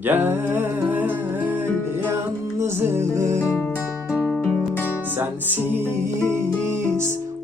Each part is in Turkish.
Gel yalnızım. Sensiz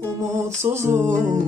umutsuzum.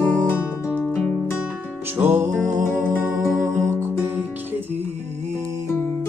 Çok bekledim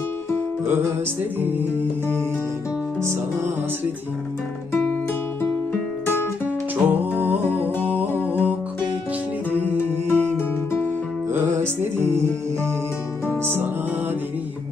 Özledim sana hasretim. Çok bekledim Özledim sana deliyim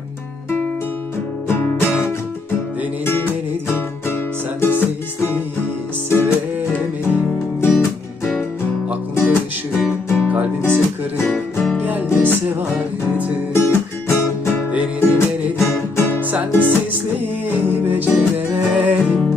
sıkırık gelmese var artık Denedim denedim sensizliği beceremedim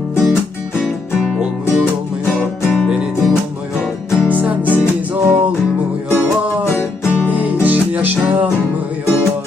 Olmuyor olmuyor denedim olmuyor sensiz olmuyor. Hiç yaşanmıyor.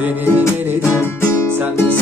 Denedim denedim sensiz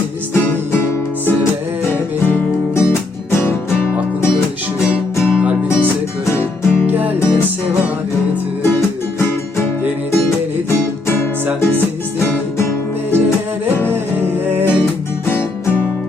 sensiz değil beceremedim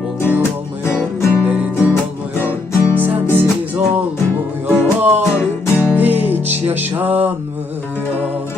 Olmuyor olmuyor denedim olmuyor sensiz olmuyor hiç yaşanmıyor